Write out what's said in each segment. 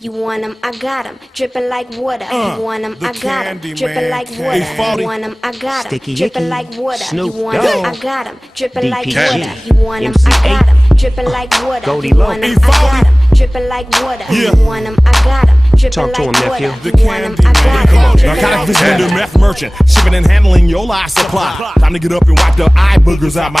You want 'em, I got 'em, dripping like water. Uh, you want 'em, the I got 'em, Candyman dripping like water. Hey, 40. You want 'em, I got 'em, Sticky dripping like water. Snoop you want 'em, Dogg, I got 'em, dripping like water. You want 'em, I MC8, got 'em, dripping like water. You Loc. want 'em, I 40. got 'em, dripping like water. Yeah. You want 'em, I got 'em, dripping Talk to like him, nephew. The You want 'em, I candy got Come on, dripping narcotic vendor, meth merchant, shipping and handling your life supply. Time to get up and wipe the eye boogers out my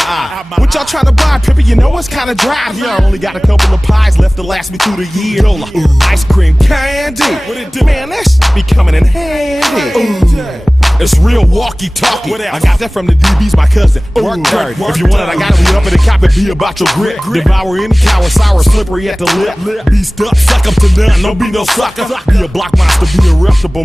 eye. What y'all trying to buy, Pippi? You know it's kinda dry here. I only got a couple of pies left to last me through the year. Yola, ice cream candy. What it do? Man, that shit be coming in handy. It's real walkie-talkie. I got that from the DB's, my cousin. Work dirt. If you want it, I got it. We up in the cop and be about your grit. Devour any cow sour, slippery at the lip. Be stuck, suck up to none. Don't be no sucker. Be a block monster, be a reputable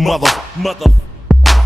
mother. Mother.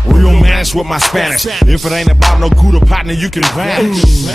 Real managed with my Spanish. If it ain't about no Gouda partner, you can vanish.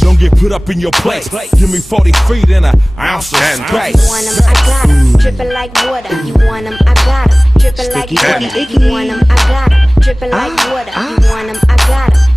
Don't get put up in your place. Give me 40 feet and an ounce of You space. want 'em, I got 'em, dripping like water. You want 'em, I got 'em, dripping like water. Icky You want 'em, I got 'em, dripping like water. You want 'em, I got 'em,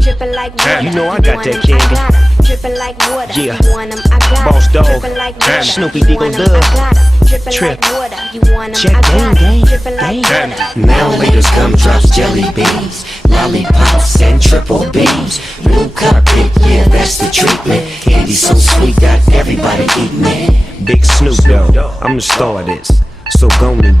dripping like water. You know I got want that 'em, candy. I dripping like water. Yeah. You want 'em, I got 'em, Boss Dog. dripping like water. Snoopy You Diggle want 'em, Dub. I got 'em, dripping Trip. like water. You want 'em, Check I gang, got 'em, gang, dripping like gang. water. Now laters gumdrops, jelly beans, lollipops, and triple beams. Blue carpet, yeah, that's the treatment. Candy so sweet, got everybody eating it. Big Snoop Dogg, I'm the star of this. So go and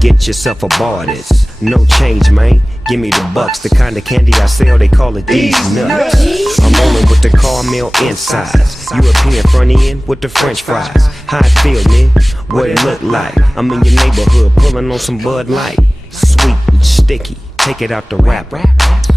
get yourself a bar of this. No change, man. Give me the bucks. The kind of candy I sell, they call it these nuts. I'm rolling with the caramel insides. European front end with the French fries. How it feel, man? What it look like? I'm in your neighborhood pulling on some Bud Light. Sweet and sticky. Take it out the wrapper.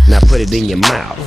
Now put it in your mouth.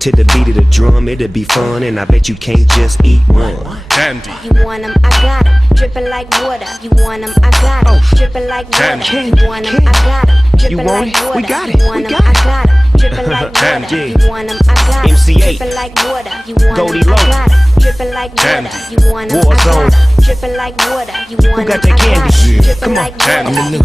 To the beat of the drum, it'll be fun, and I bet you can't just eat one. Candy. You want 'em, I got 'em, dripping like water. You want 'em, I got 'em, oh. dripping like water. Candy, You want 'em, I got 'em, dripping want like it? water. We got it, we want 'em, got I it. got 'em, dripping like water. Candy. You want 'em, I got 'em, MC8. dripping like water. You want 'em, Goldie I Loc. got 'em, dripping like water. Candy. You want 'em, I Warzone. got 'em, dripping like water. You want 'em, got that I got candy? 'em, Yeah. dripping Come on. like water. Candy. I'm in the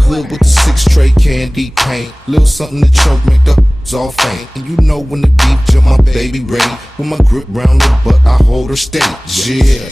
hood with the six tray candy paint. Little something to choke, make the all faint. And you know when the beat jump, my baby ready. With my grip round her butt, I hold her steady. Yeah.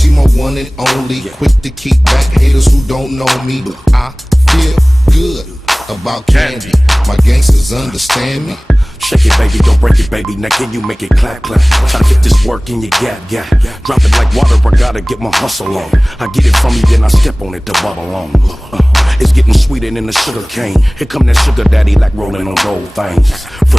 She my one and only. Quick to keep back haters who don't know me. But I feel good about candy. My gangsters understand me. Shake it, baby, don't break it, baby. Now can you make it clap, clap? Try to get this work in your gap, gap. Drop it like water, I gotta get my hustle on. I get it from you, then I step on it to bubble on. Uh, it's getting sweeter than the sugar cane. Here come that sugar daddy like rolling on gold things. For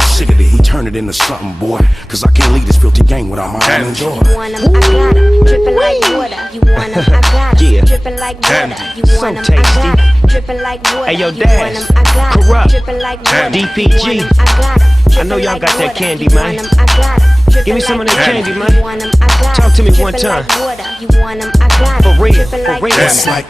sickety, he turn it into something, boy. Cause I can't leave this filthy gang without my own joy. You want 'em, I got 'em, dripping like water. You want 'em, I got 'em, Yeah. dripping like water. You So want 'em, I tasty. got 'em, dripping like water. Hey, yo, You Daz. want 'em, I got 'em, Corrupt. dripping like water. DPG. You want 'em, I got 'em, I know dripping y'all like got that water. candy, You man. want 'em, I got 'em, dripping Give me some of that candy, man. want 'em, I got Talk to me one time. like water. You want 'em, I got 'em, For real, for real. water. It's like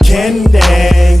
candy.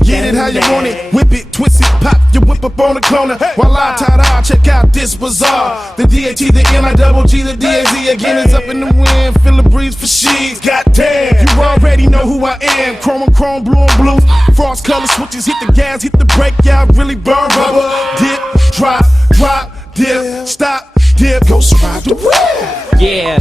Get it how you want it. Whip it, twist it, pop your whip up on the corner. While I tie I check out this bazaar. The DAT, the N, I double G, the DAZ again is up in the wind. Feel the breeze for sheets. Goddamn, you already know who I am. Chrome and chrome, blue and blue. Frost color switches, hit the gas, hit the brake. Yeah, I really burn rubber. Dip, drop, drop, dip, stop, dip. Ghost ride the whip. Yeah,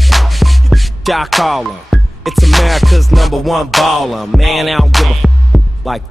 Doc Caller. It's America's number one baller. Man, I don't give a f- like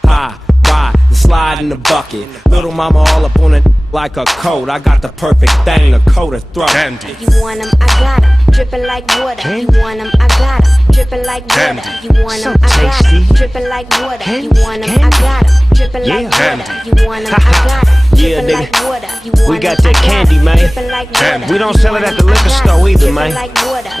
high, ride, the slide in the bucket. Little mama all up on it like a coat. I got the perfect thing to coat her throat. Candy. You want want 'em, I got got 'em, dripping like water. Candy. You want 'em, I got 'em, dripping like water. Candy. You want 'em, I got 'em, tasty. dripping like water. You Candy, want 'em, I candy. got 'em, dripping Yeah. like water. Candy. You want 'em, I got 'em, Yeah, dripping nigga. Like water. You We got that candy, got 'em, man. Candy. We don't sell it at the liquor store either, dripping man.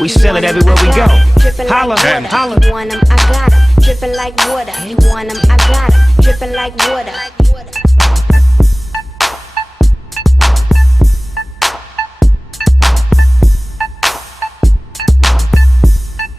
We sell it everywhere we go. go. 'em, dripping Holla, like water. holla. You want 'em, I got 'em, dripping like water. You want 'em, I got 'em, dripping like water.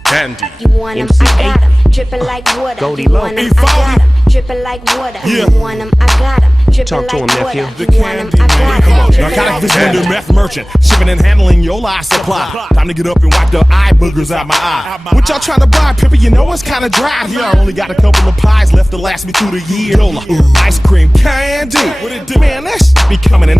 Candy. You want 'em, I got 'em, dripping like water. Goldie you Loc. want 'em, Hey, I got Foley. 'em, dripping like water. Yeah. You want 'em, I got 'em, dripping Talk to like him, water. nephew. The You want 'em, candy I got Come 'em, on, narcotic like vendor, meth merchant, shipping and handling your life supply. Time to get up and wipe the eye boogers out my eye. What y'all trying to buy, Pippi? You know it's kinda dry here. I only got a couple of pies left to last me through the year. Yola, ice cream candy. What it do? Man, that shit be coming in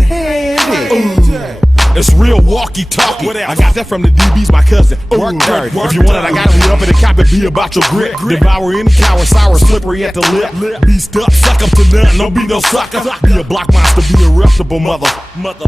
handy. Ooh. It's real walkie-talkie. I got that from the DB's, my cousin. Work dirt. If you want it, I got it. We up in the cop and be about your grit. Devour any cow sour, slippery at the lip. Beast up, suck up to none, don't be no sucker. Be a block monster, be a reputable mother. Mother.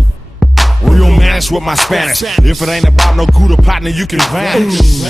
Real managed with my Spanish. If it ain't about no Gouda partner, you can vanish.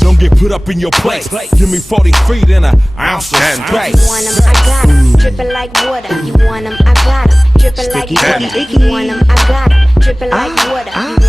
Don't get put up in your place. Give me 40 feet and an ounce of You space. want 'em, I got 'em. Dripping like water. You want 'em, I got 'em. Dripping like water. You want 'em, I got got 'em. Dripping like ah, water. Ah.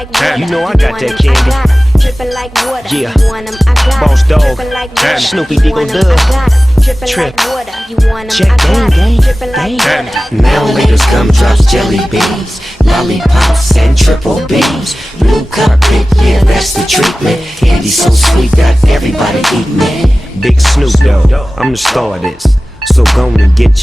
Like water. You know I got that candy. I got 'em. Dripping like water. Yeah. You want 'em, I got 'em. Boss dog. Dripping like water. Snoopy You Diggle Dub. I. Dripping Trip. like water. You want 'em, Check I gang, got 'em. gang, Dripping like gang. water. Now laters, gumdrops, jelly beans, lollipops, and triple beams. Blue carpet, yeah, that's the treatment. Candy so sweet, got everybody eating it. Big Snoop Dogg, I'm the star of this. So go and get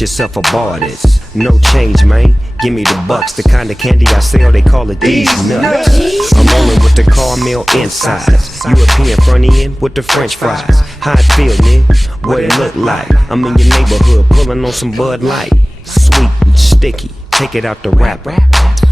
yourself a bar this. No change, man. Give me the bucks. The kind of candy I sell, they call it these nuts. I'm rolling with the caramel insides. European front end with the French fries. How it feel, man? What it look like? I'm in your neighborhood pulling on some Bud Light. Sweet and sticky. Take it out the wrapper.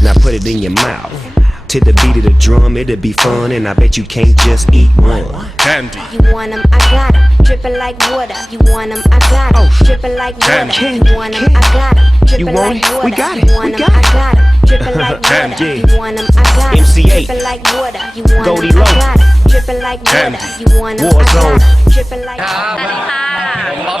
Now put it in your mouth To the beat of the drum, it'll be fun, and I bet you can't just eat one. Candy. You want 'em, I got 'em. Dripping like water. You want 'em, I got 'em. Dripping like water. Candy, You want 'em, I got 'em. Dripping You want like it? water. We got You it. We want 'em, got I it. got 'em. Dripping like water. Candy. You want 'em, I got 'em. MC8. Dripping like water. You want 'em, Goldie I Low. got 'em. Dripping like water. Candy. You want 'em, I Warzone. got 'em. Dripping like สวัสดีค่ะผมบ๊อบ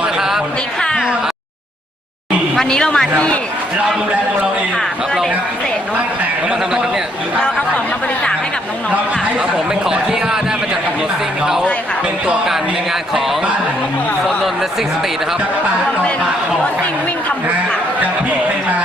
นะครับสวัสดีค่ะ วันนี้เรามาที่เราดูแลตัวเราเองครับเรา พิเศษเนาะเรามาทำอะไรครับเนี่ย เราเอาของมาบริจาคให้กับน้องๆค่ะ ครับผมเป็นของที่ได้มาจากกลุ่มรถซิ่งเขาใช่ค่ะ เป็นตัวการในงานของโซนนท์เลสซิ่งสตรีทนะครับ เป็นรถวิ่งวิ่งทำบุญค่ะ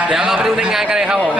เดี๋ยวเราไปดูในงานกันเลยครับผม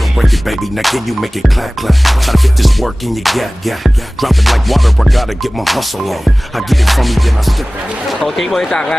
Don't break it, baby. Now can you make it clap, clap? Try to fit this work in your gap, gap. Drop it like water. I gotta get my hustle on. I get it from you, then I step on it. โทรคิกบริจาคอะไร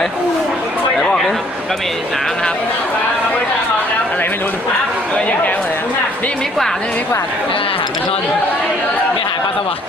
ไหนบอกดิ ก็มีน้ำนะครับ อะไรไม่รู้ก็เยอะแยะเลยอะนี่มีกวาดนี่มีกวาดอาหารมันช่อนไม่หายปลาสวาย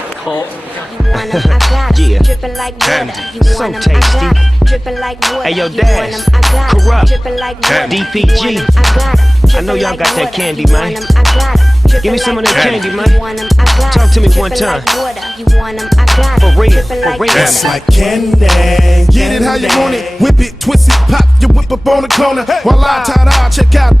โค้ก You want 'em, I got 'em. Yeah. Dripping like water. You So want 'em, I tasty. got 'em. Dripping like water. Hey, yo, You Dash. want 'em, I got 'em. Corrupt. Dripping like water. DPG. You want 'em, I got 'em. I know y'all Dripping got that like candy, water. man. You want 'em, I got 'em. Give me some of that candy, man. water. You want 'em, I got 'em. Talk to me one time. like water. You want 'em, I got 'em. For real, for real. water. It's like candy. Get it how you want it. Whip it, twist it, pop your whip up on the corner. While I tie out, check out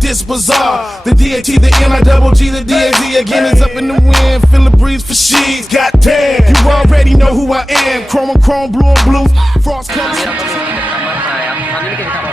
this bazaar. The DAT, the N, I double G, the DAZ again is up in the wind. Feel the breeze for she's. Goddamn, you already know who I am. Chrome and chrome, blue and blue. Frost วัน comes.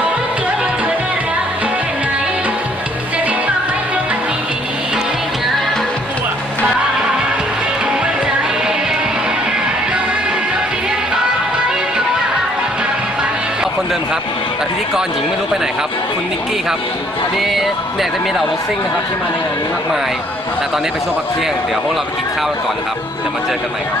รหญิงไม่รู้ไปไหนครับ คุณนิกกี้ครับอันนี้เนี่ยจะมีเหล่ารถซิ่งนะครับที่มาในงานนี้มากมาย แต่ตอนนี้เป็นช่วงพักเที่ยง เดี๋ยวพวกเราไปกินข้าวกันก่อนนะครับเดี๋ยวมาเจอกันใหม่ครับ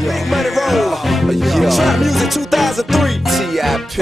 Big Money Roll. Trap Music 2003. TIP.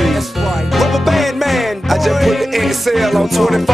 Rubber Band Man. I just put the XL on 24.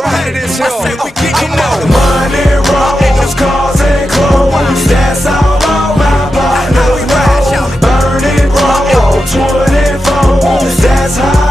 Right it is, yo. Come on. Money rolls, cars and clothes. That's all 24. That's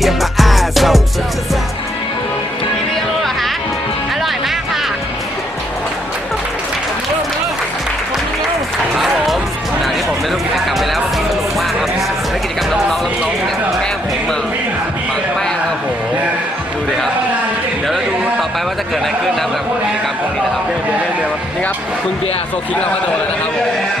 โซคิงเราก็โดนแล้วนะครับ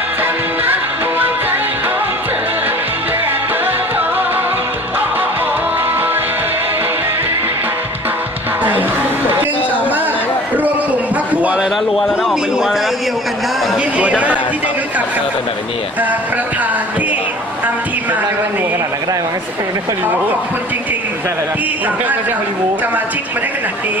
ไม่ค่อยขรีอรู้ขอบคุณจริงใช่เลยนะๆ ที่สามารถไม่ใช่ฮอลลีวูดสมาชิกมาได้ขนาดนี้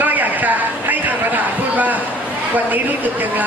ก็อยากจะให้ทางประธานพูดว่า วันนี้รู้สึกอย่างไร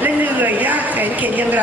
และเหนื่อยยากแสนเข็นอย่างไร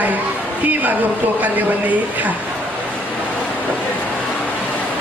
ที่มารวมตัวกันในวันนี้ค่ะ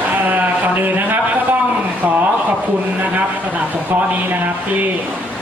เอ่อก่อนอื่นนะครับก็ต้องขอขอบคุณนะครับสถานสงเคราะห์นี้นะครับที่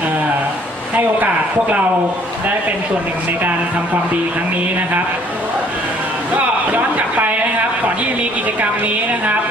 เอ่อให้โอกาสพวกเราได้เป็นส่วนหนึ่งในการทำความดีครั้งนี้นะครับก็ย้อนกลับ ไปนะครับ ก่อนที่มีกิจกรรมนี้นะครับ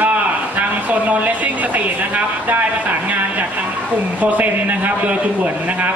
ก็ทางโซนนนเลสซิ่งสตรีทนะครับ ได้ประสานงานจากทางกลุ่มโคเซนนะครับ โดยคุณเหวินนะครับ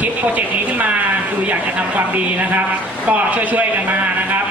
คิดโปรเจกต์นี้ขึ้นมาคืออยากจะทำความดีนะครับ ก็ช่วยๆกันมานะครับ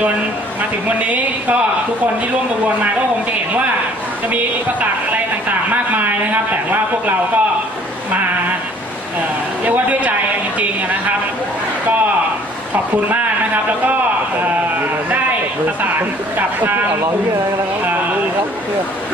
จนมาถึงวันนี้ก็ทุกคนที่ร่วมกระบวนมาก็คงจะเห็นว่า จะมีอุปสรรคอะไรต่างๆ มากมายนะครับ แต่ว่าพวกเราก็มาเรียกว่าด้วยใจจริงๆนะครับ ก็ขอบคุณมากนะครับ แล้วก็ ประสานกับทาง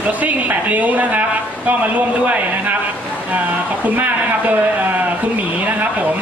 รถซิ่งแปดริ้วนะครับ ก็มาร่วมด้วยนะครับเอ่อขอบคุณมากนะครับ โดยเอ่อคุณหมีนะครับผม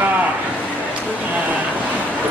ก็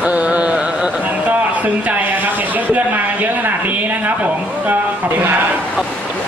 เอ่อเออมันก็ซึ้งใจอะครับเห็นเพื่อนๆมาเยอะขนาดนี้นะครับ ผมก็ขอบคุณครับ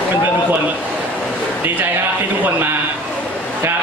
เพื่อนๆทุกคน ดีใจนะครับที่ทุกคนมาครับ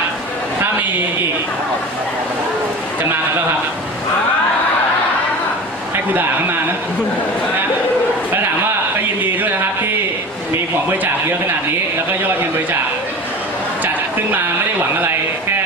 ถ้ามีอีกจะมากันแล้วครับ ให้กูด่าขึ้นมานะนะแล้วถามว่าก็ยินดีด้วยนะครับที่มีของบริจาคเยอะขนาดนี้ แล้วก็ยอดเงินบริจาคจัดขึ้นมาไม่ได้หวังอะไร แค่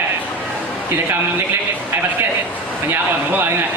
กิจกรรมเล็กๆไอ้บัสเก็ตปัญญาอ่อนของพวกเราเนี่ย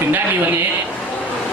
ถึงได้มีวันนี้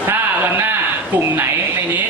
ถ้าวันหน้ากลุ่มไหนในนี้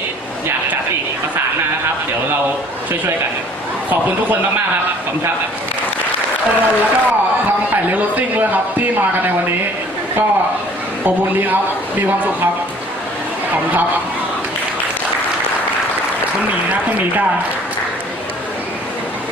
อยากจัดอีกประสานมานะครับ เดี๋ยวเราช่วยๆกัน ขอบคุณทุกคนมากๆครับขอบคุณครับแล้วก็ทางไก่เลี้ยวรถซิ่งด้วยครับที่มากันในวันนี้ ก็ อบอุ่นดีครับ มีความสุขครับ ขอบคุณครับคุณหมีครับคุณหมีกา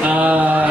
เอ่อ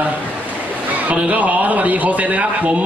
ก่อนอื่นก็ขอสวัสดีโคเซนนะครับ ผม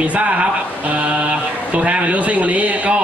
มีซ่าครับ เอ่อ ตัวแทนในเรื่องซิ่งวันนี้ก็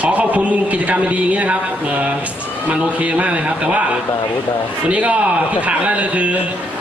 ขอขอบคุณกิจกรรมดีๆอย่างนี้ยนะครับเอ่อมันโอเคมากเลยครับ แต่ว่าวันนี้ก็ที่ขาดไม่ได้เลยคือ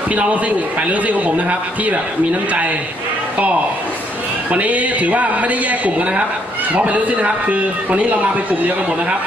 พี่น้องรถซิ่งแปดเรื่องซิ่งของผมนะครับ ที่แบบมีน้ำใจ ก็ วันนี้ถือว่าไม่ได้แยกกลุ่มกันนะครับ เฉพาะเป็นเรื่องสินะครับ คือวันนี้เรามาเป็นกลุ่มเดียวกันหมดนะครับ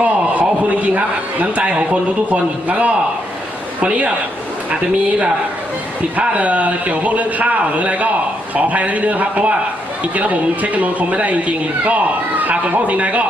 ก็ขอขอบคุณจริงๆครับ น้ำใจของคนทุกๆคน แล้วก็วันนี้แบบอาจจะมีแบบผิดพลาดเออเกี่ยวกับพวกเรื่องข้าวหรืออะไรก็ขออภัยนะพี่เนื้อครับ เพราะว่าจริงๆแล้วผมเช็คจำนวนคนไม่ได้จริง ๆ ก็หากเป็นข้อสิ่งใดก็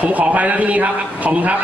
ผมขออภัยนะที่นี้ครับ ขอบคุณครับ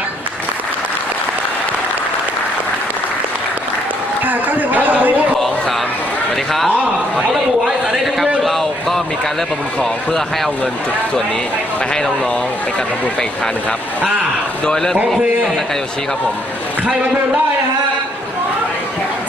ค่ะก็ถือว่าเราไม่สองสามสวัสดีครับอ๋อวันเขาระบุไว้แต่ได้กิทุจกกรรมรุ่นของเราก็มีการเริ่มประมูลของเพื่อให้เอาเงินจุดส่วนนี้ ไปให้น้องๆเป็นการประมูลไปอีกทางหนึงครับ อ่า โดยเริ่มที่โอเคน้องนากาโยชิครับผม ใครมาเปลี่ยนได้นะฮะ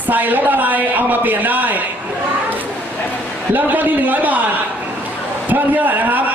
ใส่รถอะไรเอามาเปลี่ยนได้ เริ่มต้นที่ 100 บาท เพิ่มที่เท่าไหร่นะครับ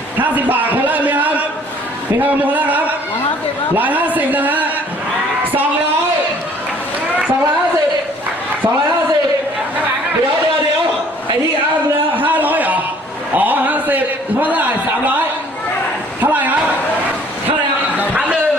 50 บาทคนแรกไหมครับ มีใครมาคนแรกครับ150นะฮะ200 250 250เดี๋ยวเดี๋ยวเดี๋ยวไอ้ที่เอาเรือ500เหรอ อ๋อ50เท่าไหร่300เท่าไหร่ครับ เท่าไหร่ครับพันหนึ่ง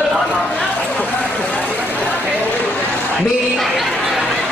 มี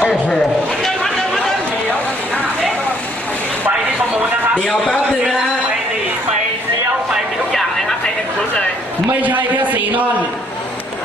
โอ้โห ไปที่ประมูลนะครับ เดี๋ยวแป๊บหนึงนะฮะ ไปดีไปเลี้ยวไปมีทุกอย่างเลยครับในหนึ่งชุดเลย ไม่ใช่แค่สีนอน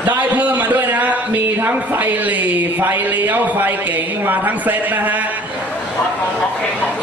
ได้เพิ่มมาด้วยนะฮะ มีทั้งไฟหลีไฟเลี้ยว ไฟเก๋งมาทั้งเซตนะฮะ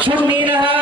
ชุดนี้นะฮะ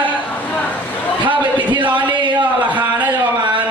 ถ้าไปติดที่ร้านนี่ก็ราคาน่าจะประมาณ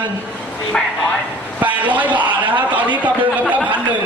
800 800บาทนะฮะ ตอนนี้ประมูลกันไปแล้วพันหนึ่ง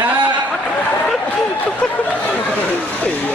นะฮะ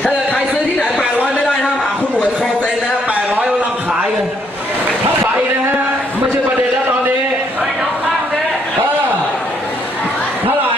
ถ้าเกิดใครซื้อที่ไหน 800 ไม่ได้นะหาคุณหมวยคอเซนนะฮะ800เราขายกันถ้าไปนะฮะ ไม่ใช่ประเด็นแล้วตอนนี้ เฮ้ยยกข้างเด้ เออ เท่าไหร่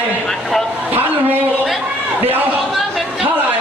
พันหกเดี๋ยว เท่าไหร่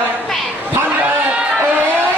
พันแปดโอ้ย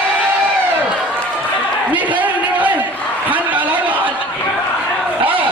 มีเพลงนี้ไหมพันแปดร้อยบาท เออ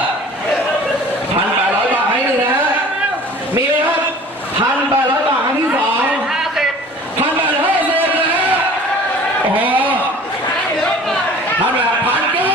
พันแปดร้อยบาทให้หนึ่งนะฮะ มีไหมครับพันแปดร้อยบาทครั้งที่สองพันแปดห้าสิบนะฮะ โอ้โหพันแปดพันเก้า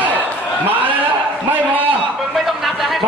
มาแล้วนะไม่พอ มึงไม่ต้องนับแล้วให้ ไป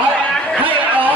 ให้อ๋อ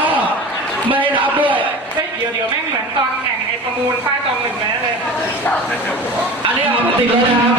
ไม่ให้นับด้วย เฮ้ยเดี๋ยวเดี๋ยวแม่งเหมือนตอนแข่งไอ้ประมูลป้ายตองหนึ่งแม่เลย อันนี้เอามาติดเลยนะครับ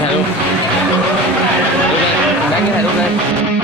ถ่ายรูปแบงค์ถ่ายรูปเลย